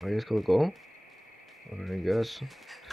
I just gonna go? I guess.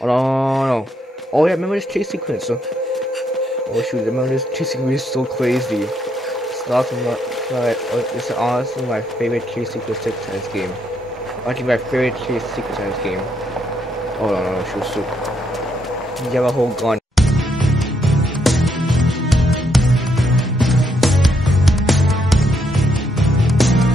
Oh no, no, no. Oh yeah, remember this chase sequence? Oh shoot, remember this chase sequence is so crazy. It's not it's honestly uh, my favorite chase sequence in this game. Actually my favorite chase sequence in this game. Oh no, no, no, shoot, shoot. You have a whole gun.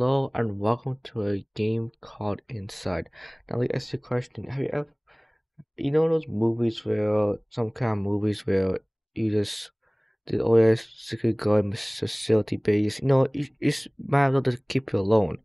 Hello and welcome to a game called Inside. Now let me ask you a question. Have you ever you know those movies where some kind of movies where you just the always secret guard facility base, you know, you, it's might as well to keep you alone.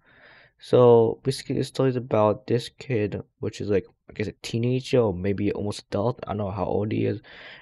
So basically the story is about this kid, which is like I guess a teenager or maybe almost adult. I don't know how old he is.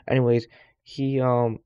Anyways, he um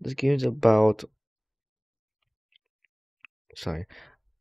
this game is about sorry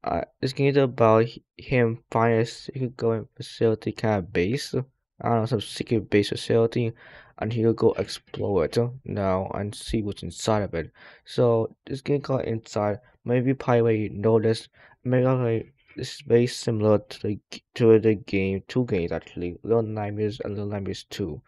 uh, this game is about him finding a secret going facility kind of base. I don't know, some secret base facility, and he'll go explore it now and see what's inside of it. So this game called Inside, maybe probably you know this, maybe like this is very similar to the to the game, two games actually, Little Nightmares and Little Nightmares Two,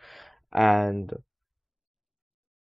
and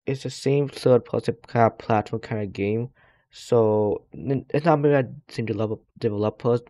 it's the same third person kind of platform kind of game so it's not maybe the same developers.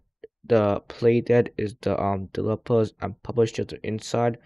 The Playdead is the um developers and publishers inside,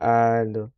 and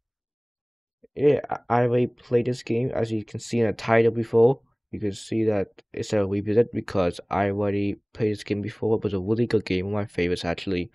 yeah, I already played this game. As you can see in the title before, you can see that it's a revisit because I already played this game before. It was a really good game, one of my favorites actually.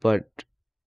But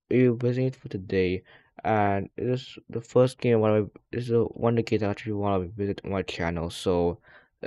we're visiting for today, and it is the first game I want to. This is one of the games I actually want to visit on my channel. So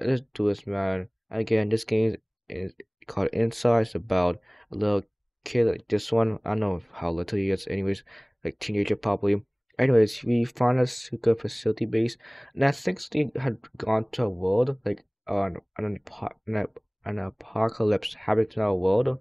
let's do this, man. Again, this game is called Inside. It's about a little kid like this one. I don't know how little he is, anyways, like teenager probably. Anyways, we found a secret facility base, and I think they had gone to a world like on an, an, an apocalypse in our world,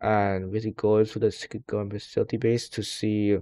and we go to the secret gun facility base to see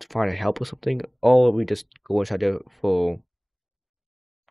to find a help or something, or we just go inside there for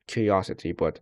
curiosity, but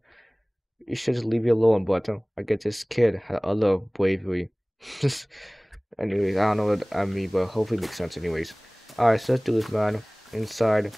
you should just leave me alone. But uh, I guess this kid had other bravery. anyways, I don't know what I mean, but hopefully it makes sense. Anyways, alright, so let's do this, man. Inside.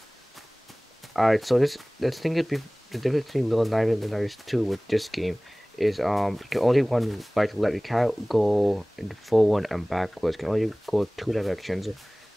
Alright, so this this thing is the difference between Little Nightmares and Little Nightmares 2 with this game is um you can only one right left. You can't go in forward and backwards. You can only go two directions.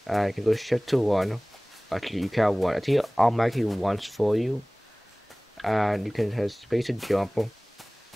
Uh, you can go shift to one. Actually, you can't one. I think it automatically once for you and you can have space to jump.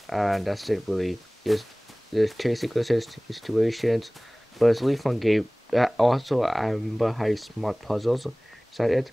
And that's it really. Just there's chasing situations. But it's really fun game. Uh, also I remember how smart puzzles inside it.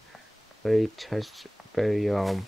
Very test very um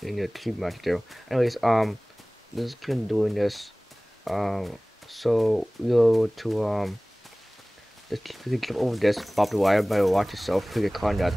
you know too much there anyways um this been doing this. Um so we go to um let's keep, jump over this barbed wire by watch yourself figure that.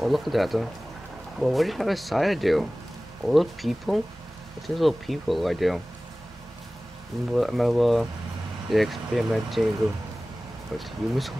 oh look at that though well, what do you have a side do? All the people? What is all people I do? Remember the experimenting with humans?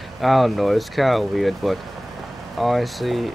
I don't know, it's kind of weird, but honestly,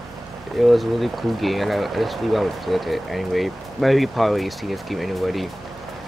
it was really cool game, and I, I just really want to play it anyway. Maybe probably you probably seen this game already.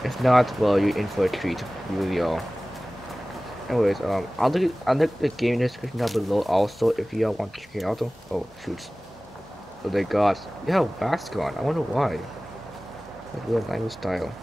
If not, well, you're in for a treat. You really are. Anyways, um, I'll look, I'll look the game description down below also if you all want to check it out. Oh, shoots. Oh, they got. Yeah, back's gone. I wonder why. Like real Nightmare style.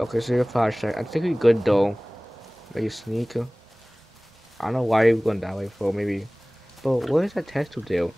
Okay, so your flashlight. I think we're good though. Maybe sneak. I don't know why we're going that way for, maybe. But what is that test to do?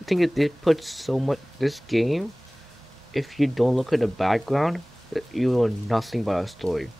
I think it did put so much. This game, if you don't look at the background, you know nothing about a story.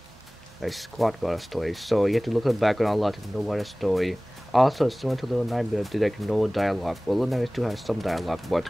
Like squad about a story. So you have to look at the background a lot to know what a story. Also, similar to Little Nightmares, did like no dialogue. Well, Little Nightmares 2 has some dialogue, but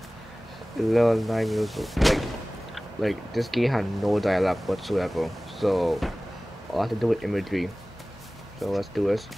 Little Nightmares, like, like this game had no dialogue whatsoever. So, I have to do with imagery. So let's do this.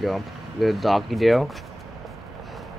Jump. Little doggy there.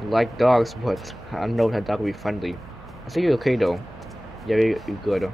Like dogs, but I don't know if that dog will be friendly. I think you're okay though. Yeah, you're, good.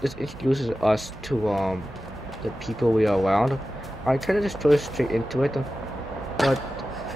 This introduces us to um the people we are around. I kind of just throw straight into it. But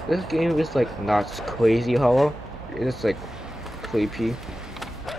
this game is like not crazy horror. It's like creepy.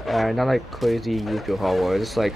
Uh, not like crazy usual hardware. It's like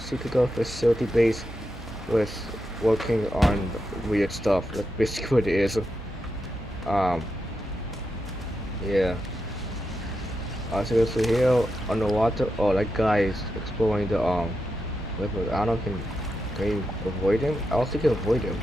secret facility base with working on weird stuff. That's basically what it is. Um. Yeah. Uh, seriously, here underwater. Oh, that guy is exploring the um. River. I don't know. Can avoid him? I also can avoid him.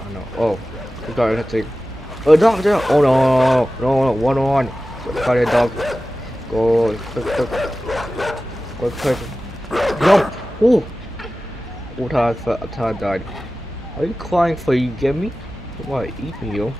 Don't know. Oh, we got anything. A dog there! Oh no! No, no, one on. Got a dog. Go, quick, quick. Go, quick. Jump! Oh! Oh, Todd, died. Are you crying for you get me? What, eat me, yo?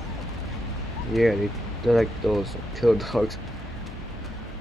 Yeah, they, they're like those kill dogs.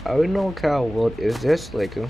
I don't know what kind of world is this, like, uh,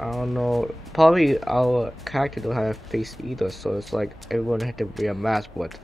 I don't know, probably our character don't have a face either, so it's like everyone had to wear a mask, but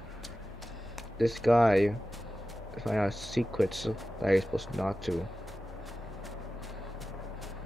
this guy find out secrets that he's supposed not to.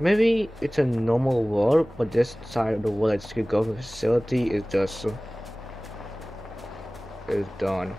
Maybe it's a normal world, but this side of the world, like secret government facility, is just is done.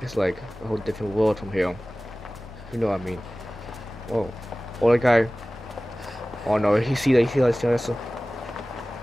It's like a whole different world from here. You know what I mean? Oh, oh, the guy. Oh no, he see that, he see that, he see that.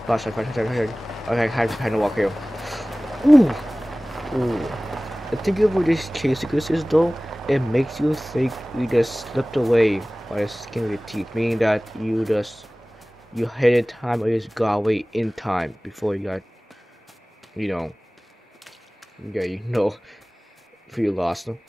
Flashlight, flashlight, flashlight. Okay, I have to kind of walk here. Ooh, ooh. The thing about this chase sequence is though, it makes you think you just slipped away by the skin of your teeth, meaning that you just you in time or you just got away in time before you got, you know, yeah, you know, before you lost them.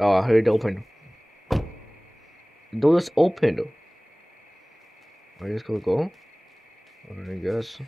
Oh, I heard it open. Door is open. You just gonna go? I guess.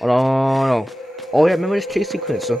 Oh no, no, no. Oh yeah, remember this chase sequence? So.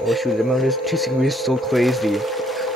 Oh shoot, remember this chase sequence is so crazy.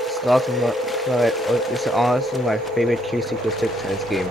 It's not my, my, it's honestly my favorite chase sequence in this game.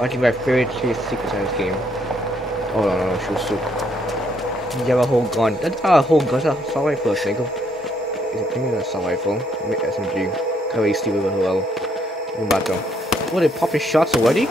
Actually, my favorite chase sequence in this game. Oh no, no, no, shoot, shoot. You have a whole gun. That's not a whole gun, that's a Snake. Is it thinking an assault rifle? Maybe SMG. Can't really see it well. What about them? Oh, they popping shots already?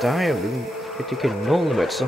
Damn, they're taking no limits. So,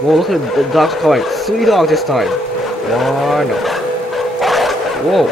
Whoa, look at the dogs calling. Three dogs this time. One. Whoa.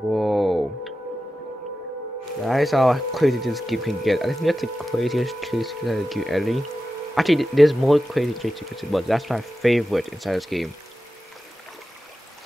Whoa. That is how crazy this game can get. I think that's the craziest chase that game ever. Actually, there's more crazy chase but that's my favorite inside this game.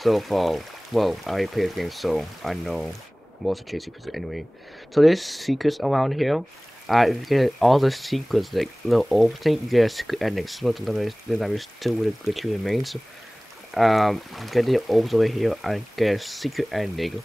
So far. Well, I play this game, so I know most of the chase secrets anyway. So there's secrets around here. Uh, if you get all the secrets, like little opening, you get a secret ending. Similar to Limit Limit 2 with the glitchy remains. Um, get the orbs over here and get a secret ending.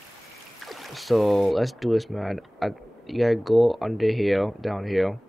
So let's do this, man. I, you gotta go under here, down here.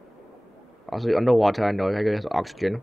Also underwater, I know. I gotta get oxygen.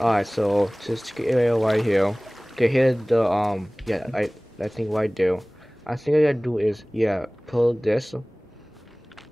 Alright, so just area right here. Okay, here the um yeah I I think what I do. I think I gotta do is yeah pull this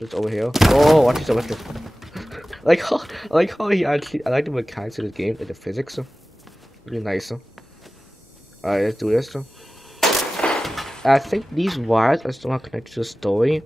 it's over here. Oh, watch this, watch this. like how, like how he actually, I like the mechanics of this game, like the physics. Really nice. Alright, let's do this. I think these wires are still not connected to the story.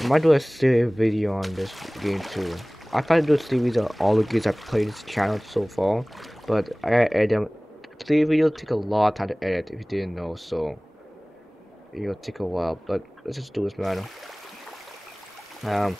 I might do a series video on this game too. I tried to do a series of all the games I've played this channel so far, but I gotta edit them. Three videos take a lot of time to edit if you didn't know, so it'll take a while. But let's just do this, man. Um,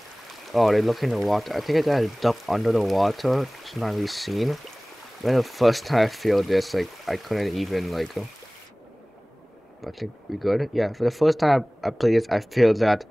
oh, they look in the water. I think I got a duck under the water. It's not really seen. When the first time I feel this, like, I couldn't even, like, uh, I think we good. Yeah, for the first time I played this, I feel that,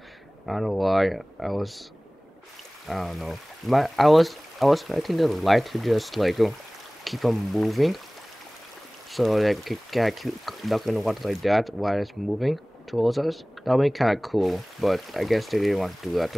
I don't know why, I was, I don't know. My, I was, I was expecting the light to just, like, uh, keep on moving. So, like, can duck in the water like that while it's moving towards us? That would be kind of cool, but I guess they didn't want to do that.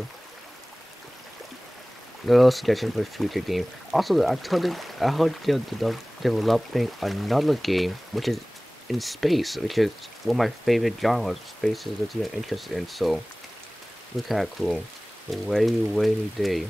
Little suggestion for future game. Also, I told it, I heard they're developing another game, which is in space, which is one of my favorite genres. Space is that you're interested in, so look kind of cool. Way rainy day.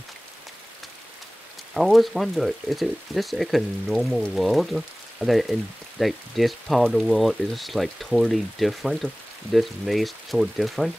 I always wonder, is it this like a normal world? That in like this part of the world is just like totally different this maze so different?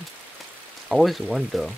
I always wonder.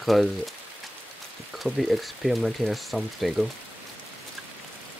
Cause it could be experimenting or something.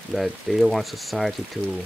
that they don't want society to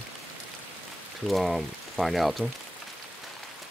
to um find out.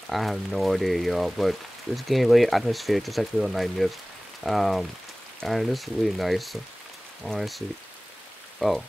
I have no idea, y'all, but this game very atmospheric, just like Little Nightmares. Um, and it's really nice, honestly. Oh,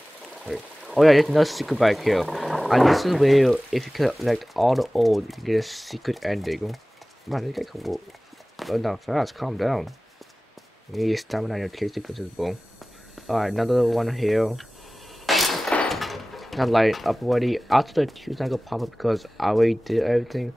wait. Oh yeah, there's another secret back here. And this is where, if you collect all the old, you can get a secret ending. Man, this guy can go down fast. Calm down. You need stamina on your case because it's boom. Alright, another one here. Not light up already. After the two not pop up because I already did everything.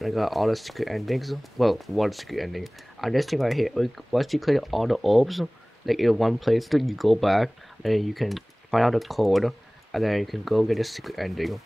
I got all the secret endings. Well, one secret ending. And this thing right here, once you collect all the orbs, like in one place, then you go back and you can find out the code, and then you can go get a secret ending.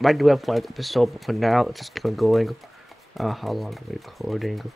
Might do for like episode, but for now, let's just keep on going. Uh, how long are we recording?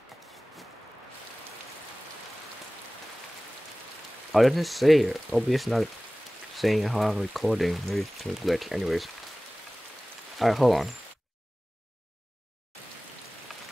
I didn't say. OBS not saying how I'm recording. Maybe it's a glitch. Anyways. Alright, hold on.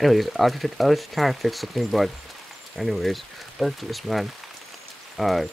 Anyways, I was, I was trying to fix something, but anyways, let's do this, man. Alright.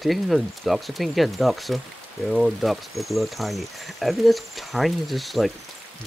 Taking the ducks, I think, yeah, ducks. They're all ducks, like little tiny. Everything that's tiny is just like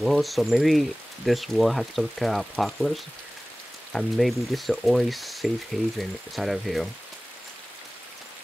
world, so maybe this world has some kind of apocalypse, and maybe this is the only safe haven inside of here.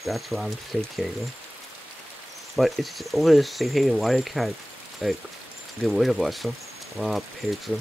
That's what I'm thinking. But it's over the safe haven, why can't like get rid of us? Wow, pigs. I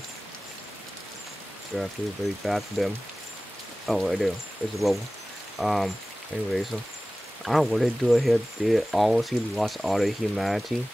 feel very bad for them. Oh, I do. It's a well. Um, anyways, I they do here. They obviously lost all their humanity.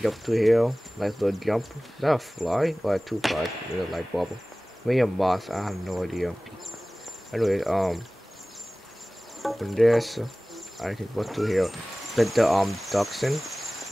Jump to here, nice little jump. Is that a fly or a two flies with a light bulb? Maybe a moth, I have no idea. Anyway, um, from this, I can what to here. Put the um ducks in.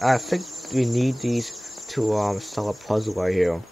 I think we need these to um solve a puzzle right here.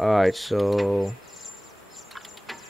Alright, so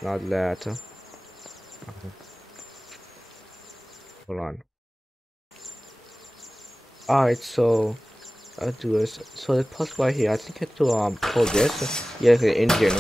not that. Hold on. Alright, so I'll do this. So the puzzle right here, I think I have to um pull this. Yeah, the engine.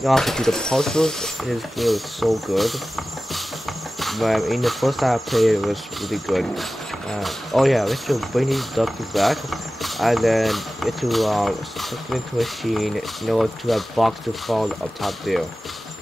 You also do the puzzles is so good. But in the first time I played it was really good. Uh, oh yeah, we have to bring these ducks back and then get to uh, into machine in order to have box to fall up top there.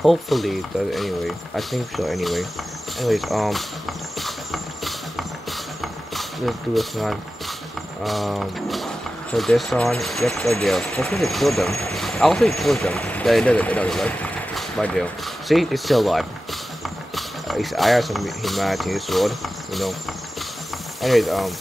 Hopefully, but anyway, I think so anyway. Anyways, um, let's do this man. Um, put this on. Yep, right there. Hopefully they killed them. I don't killed them. Yeah, it doesn't. It doesn't, right? Right there. See, it's still alive. At least I have some humanity in this world, you know. Anyways, um,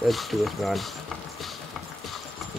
let's do this, man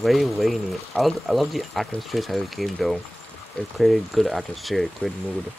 very rainy. I love, I love the atmosphere of the game though. It created good atmosphere, good mood.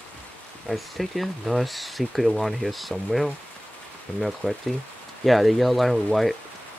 I think there's another secret around here somewhere. If I remember correctly. Yeah, the yellow line with white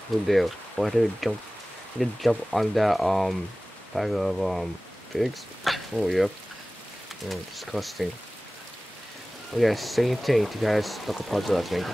was there. Or I had to jump I to jump on that um bag of um pigs. Oh yep. Oh disgusting. Oh yeah, same thing to guys like a puzzle I think.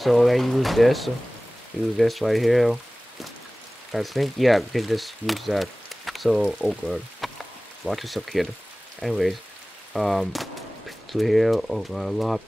So I use this. Use this right here. I think, yeah, we can just use that. So, oh god. Watch yourself, kid. Anyways, um, to here, oh god, a lot.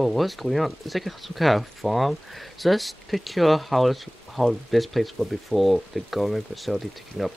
Oh, what's going on? It's like some kind of farm. So let's picture how this, how this place was before the government facility taking up.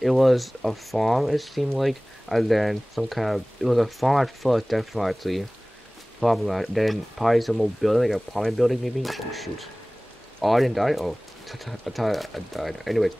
It was a farm, it seemed like, and then some kind of, it was a farm at first, definitely. Farm Farmland, then probably some old building, like a apartment building maybe. Oh shoot. Oh, I didn't die? Oh. I thought I died. Anyways,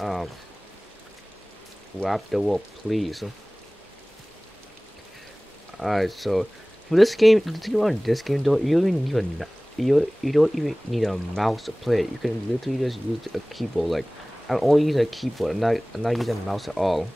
um, wrap the wall, please. Alright, so for this game, the thing about this game though, you don't even need a you you don't even need a mouse to play it. You can literally just use a keyboard. Like I'm only using a keyboard, and not I'm not using a mouse at all.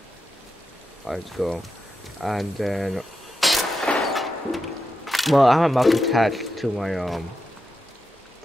Alright, let's go, and then well, I have a mouse attached to my um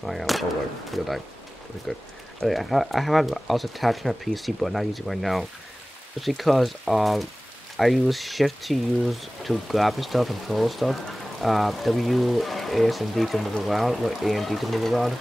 my um oh, wait, like pretty good. Okay, I have also attached to my PC, but I'm not using it right now. It's because um I use Shift to use to grab stuff and pull stuff. Uh, w, A, S, and D to move around, or A and D to move around.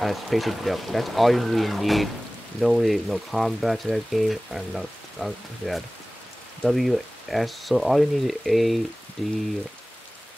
And it's basically up. That's all you really need. No really, no combat to that game, and not, not that. W, S. So all you need is A, D,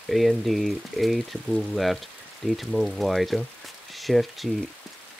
A and D. A to move left, D to move right shift to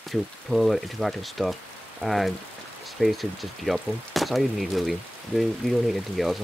to pull and interact with stuff, and space to just jump them. That's all you need really. You don't need anything else.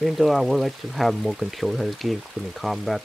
Even though I would like to have more control in this game, including combat,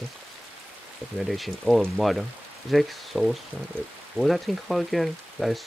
recommendation, or mud. It's like so. What that thing called again? That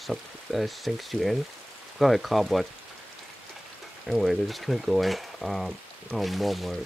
that sinks you in. Got a cobweb. Anyway, they're just keep going. Um, oh, more more.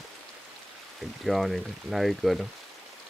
Yawning. Very good.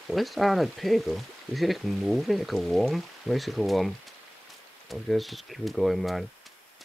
What's that on a pig? Is he like moving like a worm? Makes like a worm. Okay, let's just keep it going, man.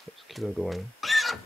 Let's keep it going.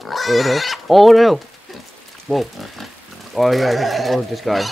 Oh no! Oh no! Whoa! Oh yeah, I can control this guy.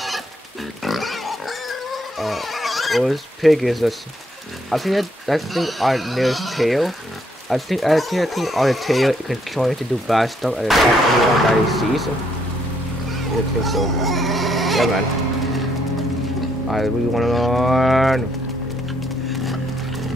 Uh, well, this pig is this? I think that that's the thing on his tail. I think I think I think on the tail you can try to do bad stuff and attack anyone that he sees. I think so. Yeah, man. I really wanna run.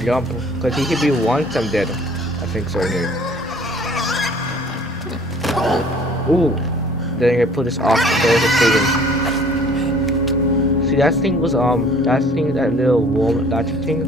Jump, cause he could be once I'm dead. I think so. Anyway. Ooh. Then I put this off save. See that thing was um that thing that little worm that thing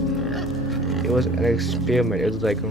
it was an experiment. It was like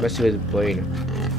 messing with his brain.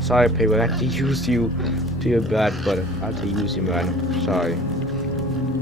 Sorry paper, I had to use you to your bad but I had to use you man. Sorry.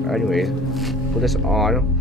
Anyway, put this on.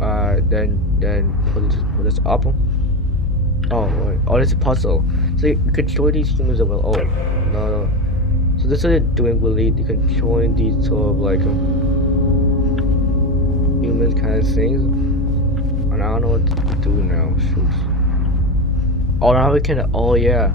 Uh then then put this put this up. Oh. Oh it's a puzzle. So you control these humans well. Oh no no. So this is doing really you controlling these sort of like um, human kind of things. And I don't know what to do now. Shoot. Oh, now we can. Oh, yeah.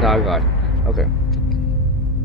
Now I got. Okay.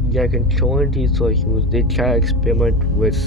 Yeah, controlling these sort of humans. They try to experiment with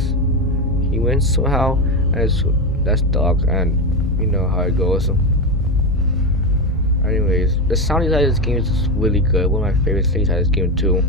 humans somehow, and it's, that's dark, and you know how it goes. Anyways, the sound design of this game is really good. One of my favorite things out of this game too.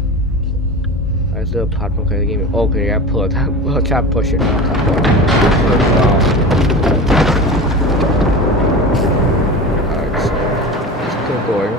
That's the platform kind of game. Okay, I put we'll tap push it. Alright, so let's going.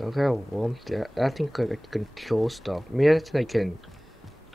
Okay, well, yeah, I think I can control stuff. Maybe I think I can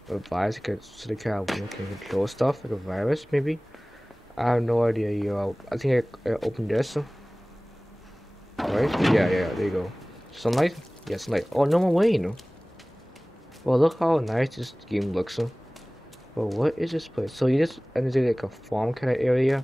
advise, I can, so they can, can control stuff, like a virus, maybe. I have no idea, yo. I think I, I opened this. Right? Yeah, yeah, there you go. Sunlight? Yes, like, oh, no more Wayne. Well, look how nice this game looks. But what is this place? So you just entered like a farm kind of area.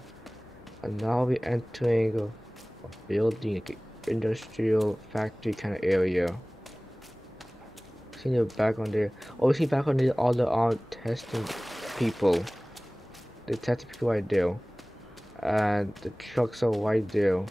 And now we're entering a, a building, like industrial factory kind of area. See the back on there. Oh, see back on there all the uh, testing people. The testing people right there. And the trucks are right there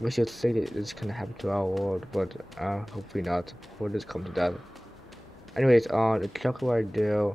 we should say that this can happen to our world, but uh, hopefully not. We'll just come to that. Anyways, uh, the truck right there,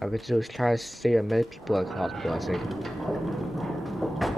I was just trying to save many people the hospital, I think.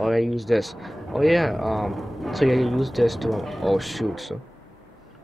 Oh, I use this. Oh yeah, um, so yeah, you use this to, oh shoot, so.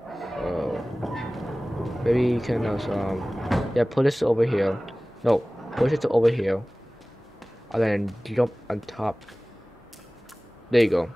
Uh, maybe you can also, um, yeah, put this over here. No, push it to over here. And then jump on top. There you go.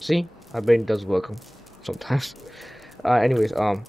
See? My brain does work sometimes. Uh, anyways, um,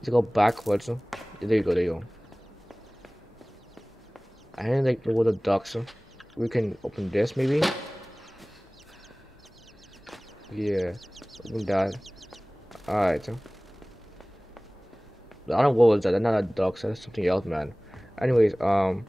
let's go backwards. There you go, there you go. I didn't like the water ducks. We can open this maybe. Yeah, open that. Alright. I don't know what was that. That's not a duck. That's something else, man. Anyways, um.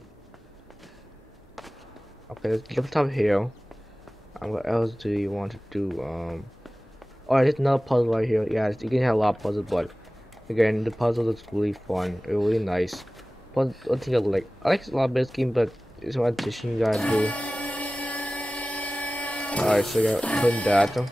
Okay, let's jump top here. And what else do you want to do? Um, oh, there's another puzzle right here. Yeah, you can have a lot of puzzles, but again, the puzzle is really fun. It's really nice. But I think I like. I like a lot of this game, but it's one addition you gotta do. Alright, so you gotta turn that.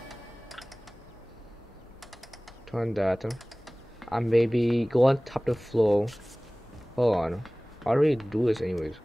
Turn that. And maybe go on top of the floor. Hold on. Do we do this anyways?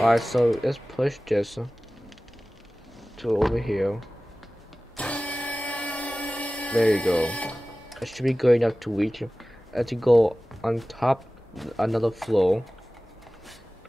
Alright, so let's push this to over here. There you go. It should be good enough to reach. Let's go on top another floor.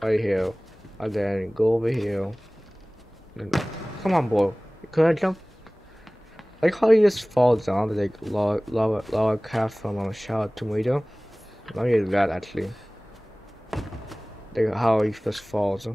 Right here. And then go over here. Come on, boy. Can I jump? Like how you just fall down like lava lava lava calf from a shower tomato. Not really that actually. There how he first falls.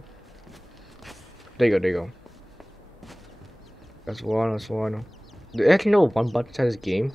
There you go, there you go. That's one, that's one. There's actually no one button to this game.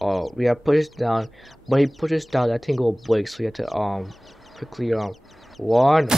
Oh, we have pushed down. When he pushes down, that thing will break, so you have to um quickly um one.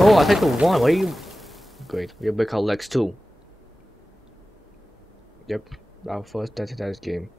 Oh, I take the one. What are you? Great, we break our legs too. Yep, our first death in this game.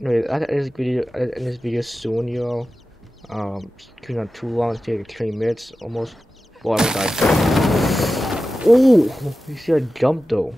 Anyway, I end this video. I end this video soon, yo. Um, it's not too long. It's taking 20 minutes almost. Well, I died. Oh, you see I jumped though.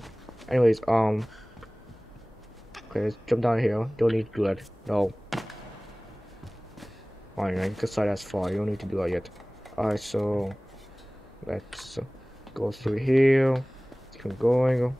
Anyways, um, okay, let's jump down here. Don't need to do that. No. Fine, I can slide as far. You don't need to do that yet. Alright, so let's go through here. Keep going.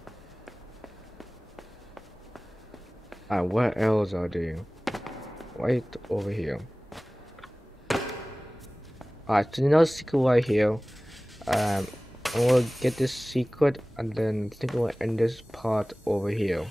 And what else are there? Right over here. Alright, so another secret right here. Um, I'm gonna get this secret and then I think I'm gonna end this part over here.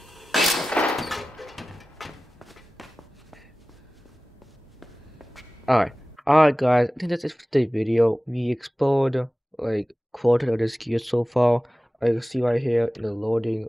Alright, alright guys, I think that's it for the video. We explored like quarter of this gear so far. I can see right here in the loading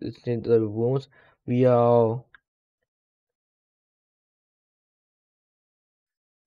in the rooms we are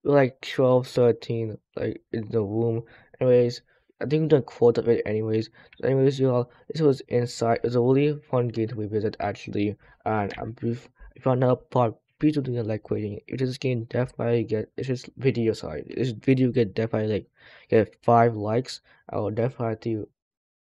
like 12 13 like in the room anyways i think we done quote of it anyways. So anyways y'all this was inside. It was a really fun game to revisit actually. And i'm if you found out part please do not like quitting. If this game definitely get it's just video side this video get definitely like get five likes i will definitely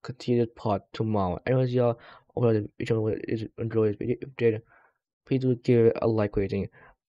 continue part tomorrow. Anyways y'all if you enjoy this video, if you did, please do give it a like rating.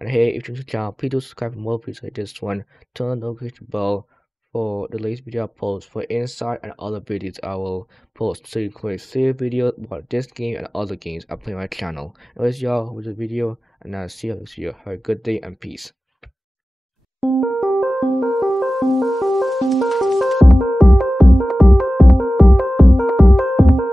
And hey, if you're new to the channel, please do subscribe for more videos like this one. Turn on the notification bell for the latest video I post for inside and other videos I will post. So you can see a video about this game and other games I play on my channel. Anyways, y'all, with the video, and I'll see you. next you. Have a good day and peace.